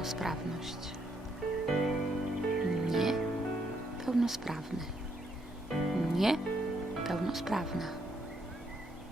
Niepełnosprawność. Nie. Pełnosprawny. Nie. Pełnosprawna.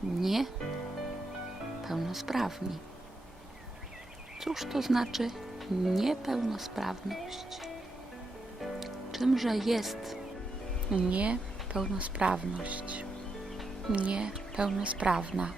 Nie. Pełnosprawni. Cóż to znaczy niepełnosprawność? Czymże jest niepełnosprawność? Niepełnosprawna.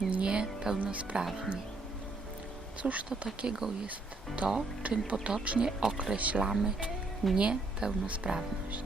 Niepełnosprawni. Cóż to takiego jest to, czym potocznie określamy niepełnosprawność?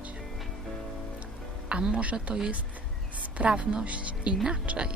A może to jest sprawność inaczej?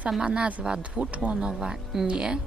Sama nazwa dwuczłonowa nie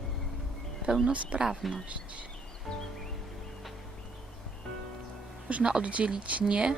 pełnosprawność. Można oddzielić nie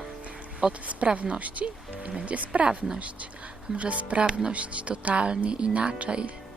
od sprawności i będzie sprawność. A może sprawność totalnie inaczej?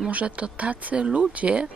Może to tacy ludzie,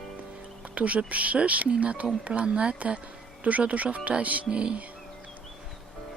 którzy przyszli na tą planetę dużo, dużo wcześniej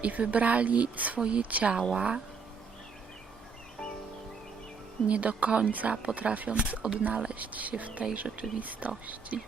i wybrali swoje ciała, nie do końca potrafiąc odnaleźć się w tej rzeczywistości.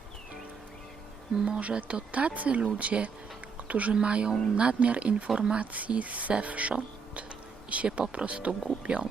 Może to tacy ludzie, którzy mają nadmiar informacji zewsząd i się po prostu gubią.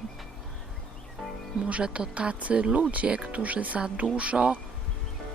Może to tacy ludzie, którzy za dużo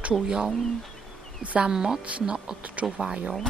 czują, za mocno odczuwają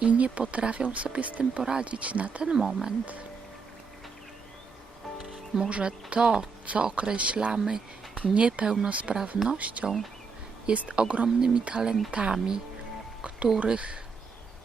i nie potrafią sobie z tym poradzić na ten moment. Może to, co określamy niepełnosprawnością, jest ogromnymi talentami, których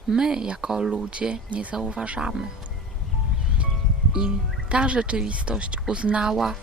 my jako ludzie nie zauważamy. I ta rzeczywistość uznała,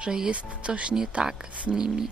że jest coś nie tak z nimi,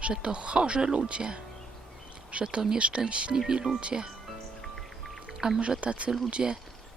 że to chorzy ludzie, że to nieszczęśliwi ludzie. A może tacy ludzie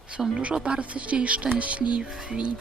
są dużo bardziej szczęśliwi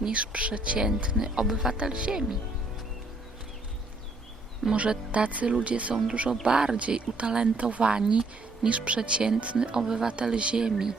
niż przeciętny obywatel Ziemi. Może tacy ludzie są dużo bardziej utalentowani niż przeciętny obywatel Ziemi.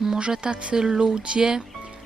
Może tacy ludzie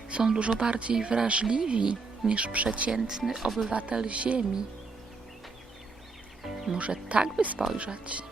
są dużo bardziej wrażliwi niż przeciętny obywatel Ziemi. Może tak by spojrzeć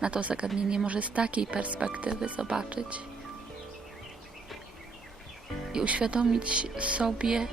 na to zagadnienie, może z takiej perspektywy zobaczyć i uświadomić sobie,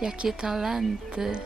jakie talenty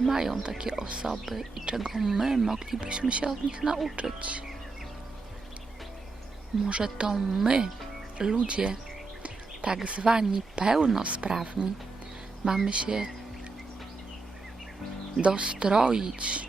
mają takie osoby i czego my moglibyśmy się od nich nauczyć. Może to my, ludzie, tak zwani pełnosprawni, mamy się dostroić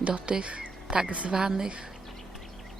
do tych tak zwanych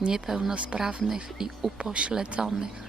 niepełnosprawnych i upośledzonych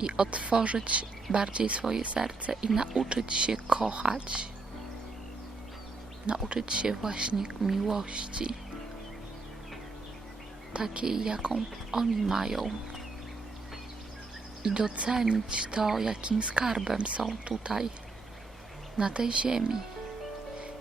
i otworzyć bardziej swoje serce i nauczyć się kochać, nauczyć się właśnie miłości, takiej, jaką oni mają, i docenić to, jakim skarbem są tutaj, na tej ziemi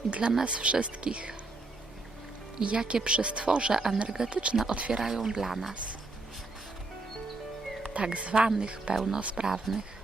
i dla nas wszystkich, i jakie przestworze energetyczne otwierają dla nas tak zwanych pełnosprawnych.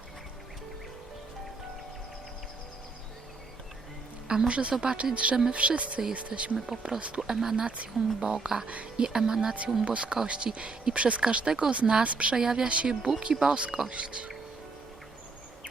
A może zobaczyć, że my wszyscy jesteśmy po prostu emanacją Boga i emanacją boskości, i przez każdego z nas przejawia się Bóg i boskość.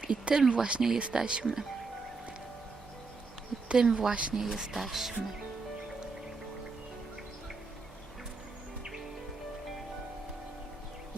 I tym właśnie jesteśmy. I tym właśnie jesteśmy.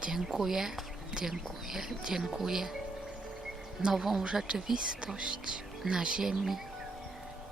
Dziękuję, dziękuję, dziękuję. Nową rzeczywistość na Ziemi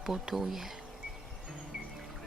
buduję.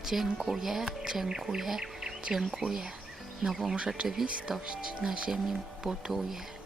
Dziękuję, dziękuję, dziękuję. Nową rzeczywistość na Ziemi buduję.